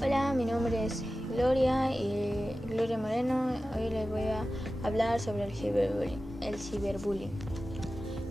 Hola, mi nombre es Gloria y Gloria Moreno. Hoy les voy a hablar sobre el ciberbullying. El ciberbullying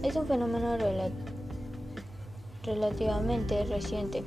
es un fenómeno relativamente reciente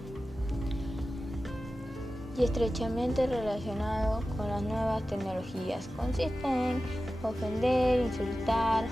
y estrechamente relacionado con las nuevas tecnologías. Consiste en ofender, insultar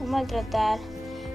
o maltratar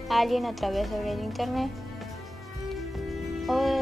a alguien a través de internet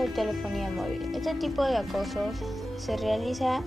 telefonía móvil. Este tipo de acosos se realiza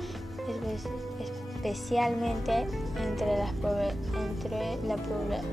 especialmente entre, las, entre la,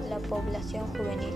la población juvenil.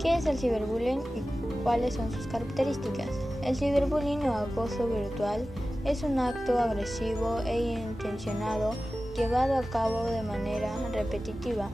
¿Qué es el ciberbullying y cuáles son sus características? El ciberbullying o acoso virtual es un acto agresivo e intencionado llevado a cabo de manera repetitiva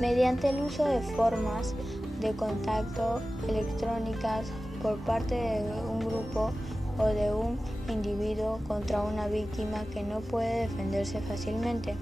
mediante el uso de formas de contacto electrónicas por parte de un grupo o de un individuo contra una víctima que no puede defenderse fácilmente.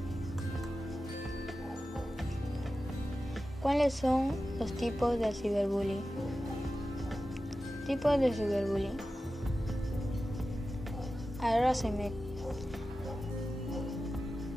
¿Cuáles son los tipos de ciberbullying? Tipos de ciberbullying. Harassment.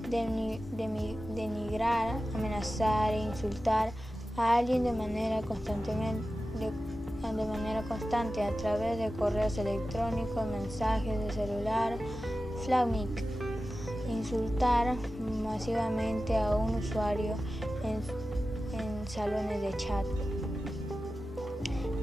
Denigrar, amenazar e insultar a alguien de manera constantemente de manera constante a través de correos electrónicos, mensajes de celular, flagging, insultar masivamente a un usuario en, en salones de chat.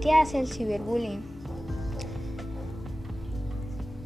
¿Qué hace el ciberbullying?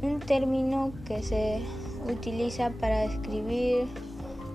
Un término que se utiliza para describir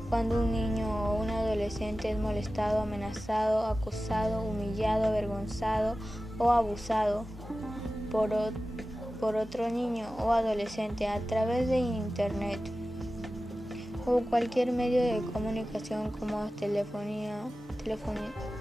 cuando un niño o un adolescente es molestado, amenazado, acosado, humillado, avergonzado o abusado por, por otro niño o adolescente a través de Internet o cualquier medio de comunicación como telefonía,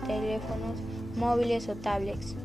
teléfonos móviles o tablets.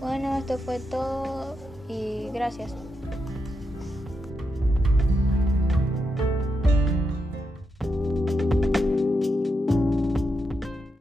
Bueno, esto fue todo y gracias.